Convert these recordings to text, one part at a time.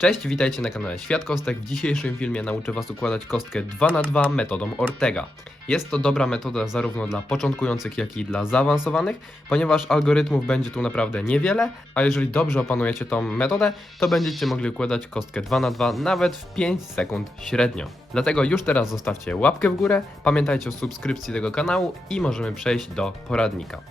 Cześć, witajcie na kanale Świat Kostek. W dzisiejszym filmie nauczę Was układać kostkę 2 na 2 metodą Ortega. Jest to dobra metoda zarówno dla początkujących, jak i dla zaawansowanych, ponieważ algorytmów będzie tu naprawdę niewiele, a jeżeli dobrze opanujecie tą metodę, to będziecie mogli układać kostkę 2 na 2 nawet w 5 sekund średnio. Dlatego już teraz zostawcie łapkę w górę, pamiętajcie o subskrypcji tego kanału i możemy przejść do poradnika.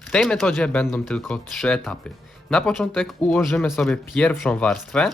W tej metodzie będą tylko trzy etapy. Na początek ułożymy sobie pierwszą warstwę,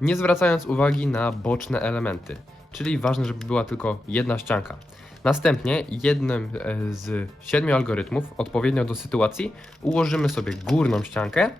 nie zwracając uwagi na boczne elementy, czyli ważne, żeby była tylko jedna ścianka. Następnie jednym e, z siedmiu algorytmów, odpowiednio do sytuacji, ułożymy sobie górną ściankę.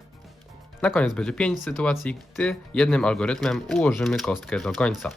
Na koniec będzie 5 sytuacji, gdy jednym algorytmem ułożymy kostkę do końca.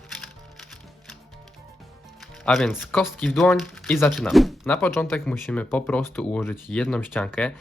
A więc kostki w dłoń i zaczynamy. Na początek musimy po prostu ułożyć jedną ściankę.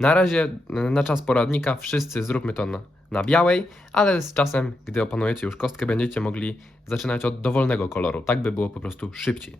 Na razie, e, na czas poradnika, wszyscy zróbmy to na, na białej, ale z czasem, gdy opanujecie już kostkę, będziecie mogli zaczynać od dowolnego koloru. Tak by było po prostu szybciej.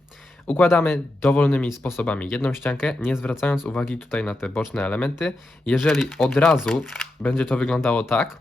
Układamy dowolnymi sposobami jedną ściankę, nie zwracając uwagi tutaj na te boczne elementy. Jeżeli od razu będzie to wyglądało tak,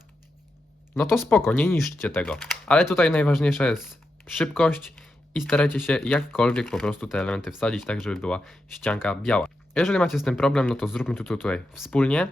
no to spoko, nie niszczcie tego. Ale tutaj najważniejsza jest szybkość i starajcie się jakkolwiek po prostu te elementy wsadzić tak, żeby była ścianka biała. Jeżeli macie z tym problem, no to zróbmy to tutaj wspólnie.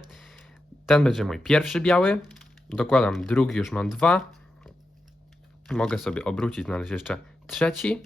Ten będzie mój pierwszy biały. Dokładam drugi, już mam dwa. Mogę sobie obrócić, znaleźć jeszcze trzeci.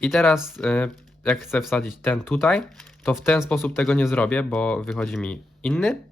I teraz, y, jak chcę wsadzić ten tutaj, to w ten sposób tego nie zrobię, bo wychodzi mi inny.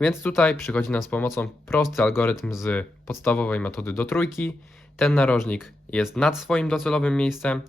Więc tutaj przychodzi nam z pomocą prosty algorytm z podstawowej metody do trójki. Ten narożnik jest nad swoim docelowym miejscem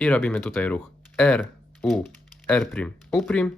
i robimy tutaj ruch R, U, R', U'.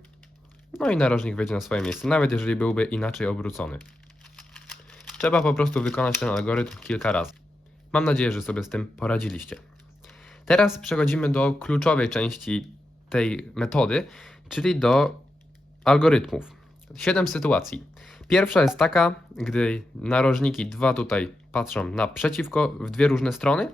No i narożnik wejdzie na swoje miejsce, nawet jeżeli byłby inaczej obrócony. Trzeba po prostu wykonać ten algorytm kilka razy. Mam nadzieję, że sobie z tym poradziliście. Teraz przechodzimy do kluczowej części tej metody, czyli do algorytmów. Siedem sytuacji. Pierwsza jest taka, gdy narożniki dwa tutaj patrzą naprzeciwko w dwie różne strony,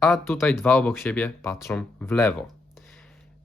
a tutaj dwa obok siebie patrzą w lewo.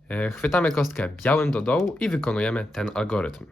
E, Chwytamy kostkę białym do dołu i wykonujemy ten algorytm.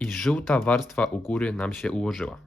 I żółta warstwa u góry nam się ułożyła.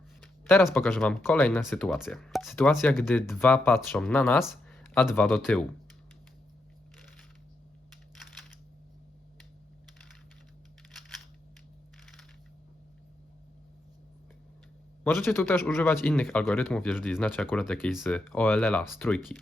Teraz pokażę Wam kolejne sytuacje. Sytuacja, gdy dwa patrzą na nas, a dwa do tyłu. Możecie tu też używać innych algorytmów, jeżeli znacie akurat jakieś z OLL-a, z trójki.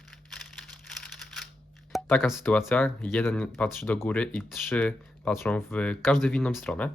Taka sytuacja, jeden patrzy do góry i trzy patrzą w każdy w inną stronę.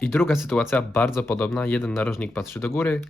I druga sytuacja, bardzo podobna, jeden narożnik patrzy do góry,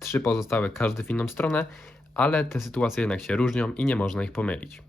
trzy pozostałe każdy w inną stronę, ale te sytuacje jednak się różnią i nie można ich pomylić.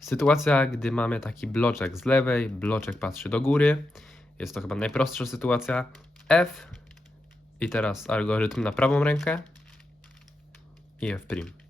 Sytuacja, gdy mamy taki bloczek z lewej, bloczek patrzy do góry. Jest to chyba najprostsza sytuacja. F i teraz algorytm na prawą rękę i F'.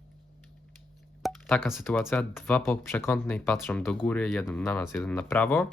Taka sytuacja, dwa po przekątnej patrzą do góry, jeden na nas, jeden na prawo.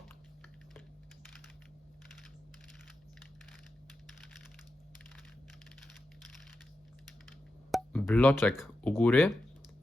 Bloczek u góry,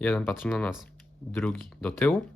jeden patrzy na nas, drugi do tyłu.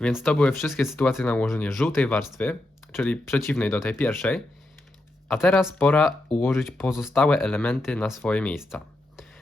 Więc to były wszystkie sytuacje na ułożenie żółtej warstwy, czyli przeciwnej do tej pierwszej. A teraz pora ułożyć pozostałe elementy na swoje miejsca.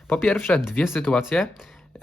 Po pierwsze, dwie sytuacje,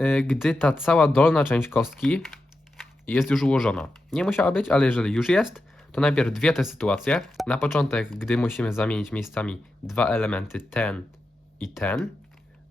y, gdy ta cała dolna część kostki jest już ułożona. Nie musiała być, ale jeżeli już jest, to najpierw dwie te sytuacje. Na początek, gdy musimy zamienić miejscami dwa elementy, ten i ten,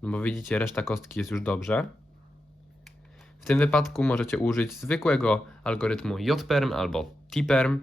no bo widzicie, reszta kostki jest już dobrze. W tym wypadku możecie użyć zwykłego algorytmu JPerm albo TPerm.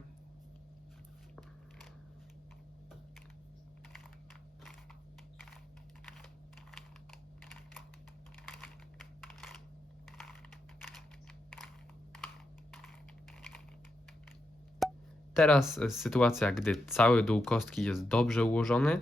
Teraz e, sytuacja, gdy cały dół kostki jest dobrze ułożony,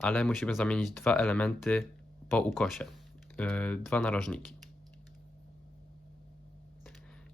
ale musimy zamienić dwa elementy po ukosie. y, dwa narożniki.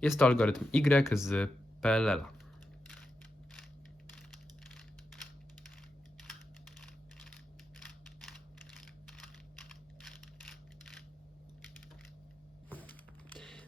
Jest to algorytm Y z PLL.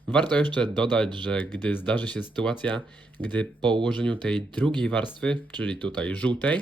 Warto jeszcze dodać, że gdy zdarzy się sytuacja, gdy po ułożeniu tej drugiej warstwy, czyli tutaj żółtej,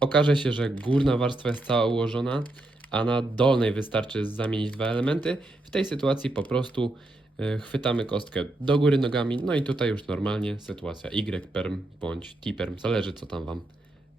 okaże się, że górna warstwa jest cała ułożona, a na dolnej wystarczy zamienić dwa elementy, w tej sytuacji po prostu y, chwytamy kostkę do góry nogami, no i tutaj już normalnie sytuacja Y-perm bądź T-perm, zależy co tam Wam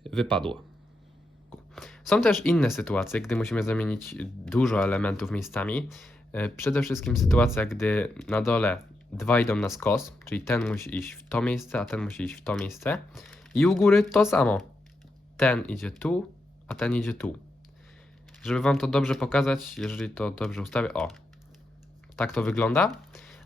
wypadło. Są też inne sytuacje, gdy musimy zamienić dużo elementów miejscami. E, Przede wszystkim sytuacja, gdy na dole dwa idą na skos, czyli ten musi iść w to miejsce, a ten musi iść w to miejsce. I u góry to samo. Ten idzie tu, a ten idzie tu. Żeby Wam to dobrze pokazać, jeżeli to dobrze ustawię, o, tak to wygląda.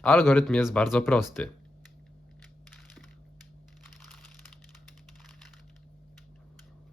Algorytm jest bardzo prosty.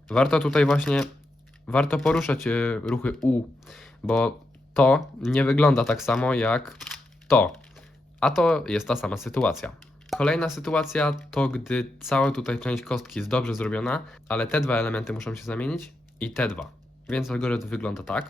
Warto tutaj właśnie, warto poruszać e, ruchy U, bo to nie wygląda tak samo jak to, a to jest ta sama sytuacja. Kolejna sytuacja to gdy cała tutaj część kostki jest dobrze zrobiona, ale te dwa elementy muszą się zamienić i te dwa. Więc algorytm wygląda tak.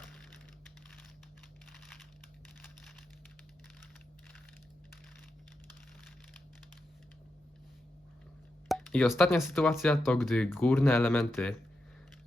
I ostatnia sytuacja to gdy górne elementy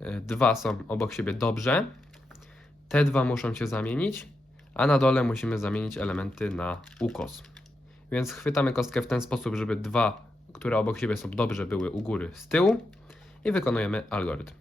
y, dwa są obok siebie dobrze, te dwa muszą się zamienić, a na dole musimy zamienić elementy na ukos. Więc chwytamy kostkę w ten sposób, żeby dwa, które obok siebie są dobrze, były u góry z tyłu i wykonujemy algorytm.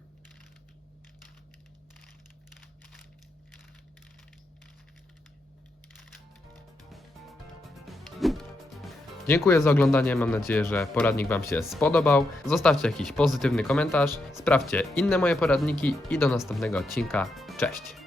Dziękuję za oglądanie, mam nadzieję, że poradnik Wam się spodobał. Zostawcie jakiś pozytywny komentarz, sprawdźcie inne moje poradniki i do następnego odcinka. Cześć!